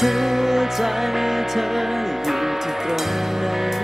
หัวใจเธออยู่ที่ตรงนั้น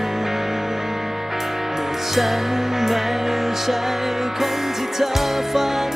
เมื่อฉันไม่ใช่คนที่เธอฝัน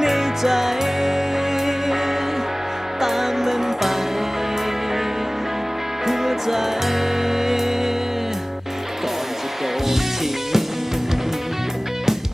ในใจ ตามมันไป หัวใจ ก่อนจะโดนทิ้ง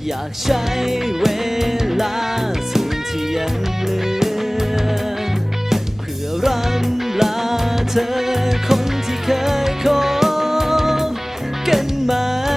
อยากใช้เวลา my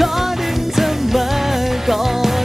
according to my goal.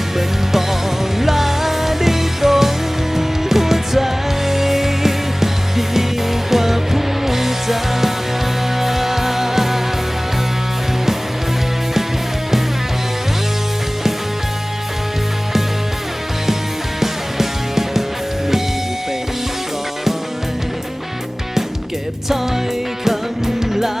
อยคำลา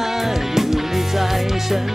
อยู่ในใจฉัน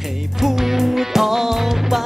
ให้พูดออกไป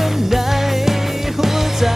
กันในหัวใจ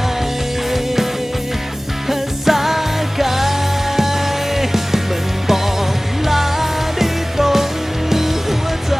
ภาษากามันบอกลาได้ตรงหัวใจ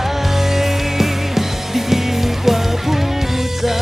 ดีกว่าพูดจา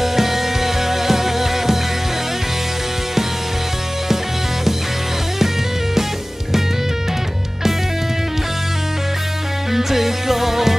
to go.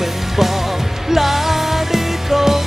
มันบอกลาได้ตรง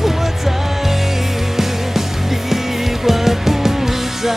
หัวใจ ดีกว่าผู้ใจ